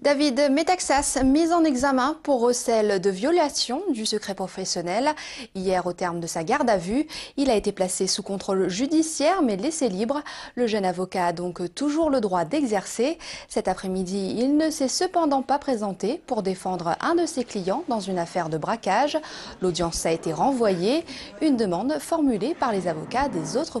David Metaxas, mis en examen pour recel de violation du secret professionnel. Hier, au terme de sa garde à vue, il a été placé sous contrôle judiciaire mais laissé libre. Le jeune avocat a donc toujours le droit d'exercer. Cet après-midi, il ne s'est cependant pas présenté pour défendre un de ses clients dans une affaire de braquage. L'audience a été renvoyée, une demande formulée par les avocats des autres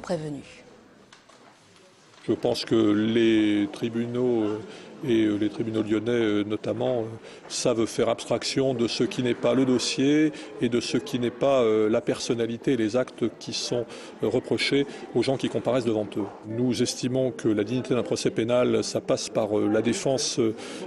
prévenus. Je pense que les tribunaux euh, et euh, les tribunaux lyonnais euh, notamment savent faire abstraction de ce qui n'est pas le dossier et de ce qui n'est pas la personnalité et les actes qui sont reprochés aux gens qui comparaissent devant eux. Nous estimons que la dignité d'un procès pénal, ça passe par la défense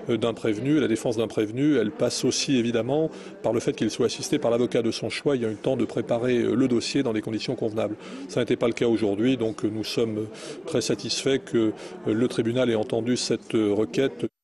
d'un prévenu. La défense d'un prévenu, elle passe aussi évidemment par le fait qu'il soit assisté par l'avocat de son choix. Il y a eu le temps de préparer le dossier dans des conditions convenables. Ça n'était pas le cas aujourd'hui, donc nous sommes très satisfaits que le tribunal ait entendu cette requête quête